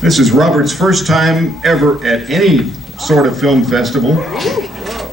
This is Robert's first time ever at any sort of film festival.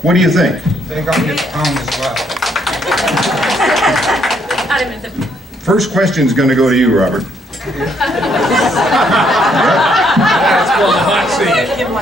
What do you think? They got me a pound as well. First question is going to go to you, Robert.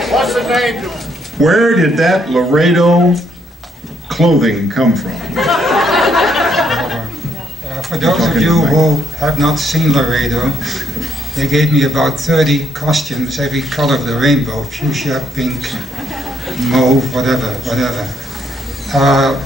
What's the name? Where did that Laredo clothing come from? For those of you who have not seen Laredo, they gave me about 30 costumes, every color of the rainbow, fuchsia, pink, mauve, whatever, whatever. Uh,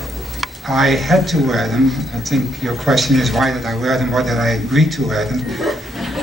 I had to wear them. I think your question is why did I wear them? Why did I agree to wear them?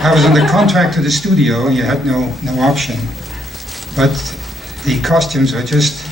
I was under contract to the studio and you had no, no option. But the costumes were just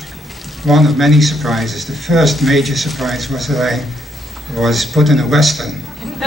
one of many surprises. The first major surprise was that I was put in a Western.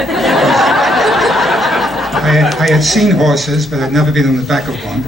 I had, I had seen horses, but I'd never been on the back of one.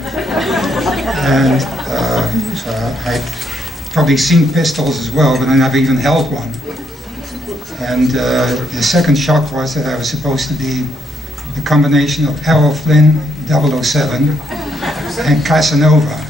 And uh, so I'd probably seen pistols as well, but I never even held one. And uh, the second shock was that I was supposed to be the combination of Errol Flynn, 007, and Casanova.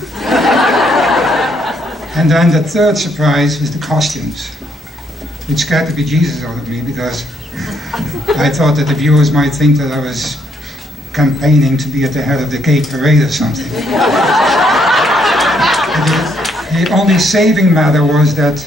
And then the third surprise was the costumes, which scared the bejesus out of me because I thought that the viewers might think that I was campaigning to be at the head of the gay parade or something. the, the only saving matter was that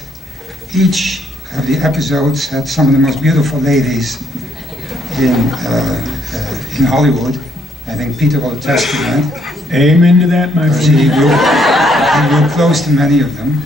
each of the episodes had some of the most beautiful ladies in, uh, uh, in Hollywood. I think Peter will attest to that. Amen to that, my Because he friend. grew, he grew close to many of them.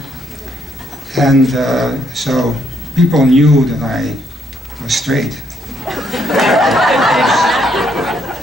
And uh, so people knew that I was straight.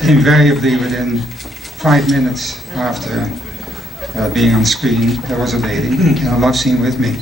Invariably, within five minutes after uh, being on screen, there was a lady in a love scene with me,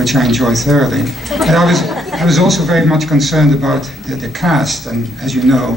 which I enjoyed thoroughly. And I was, I was also very much concerned about the, the cast, and as you know,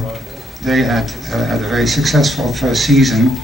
they had uh, had a very successful first season,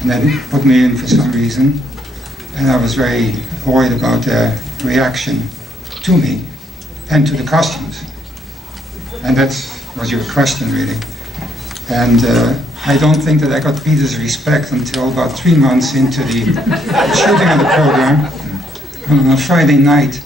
and they put me in for some reason, and I was very worried about their reaction to me and to the costumes. And that was your question, really. And uh, I don't think that I got Peter's respect until about three months into the shooting of the program. And on a Friday night,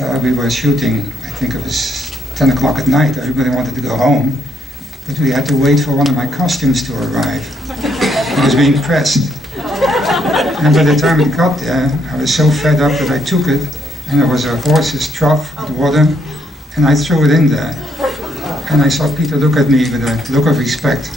uh, we were shooting, I think it was 10 o'clock at night. Everybody wanted to go home. But we had to wait for one of my costumes to arrive. It was being pressed. And by the time it got there, I was so fed up that I took it, and there was a horse's trough with water, and I threw it in there. And I saw Peter look at me with a look of respect.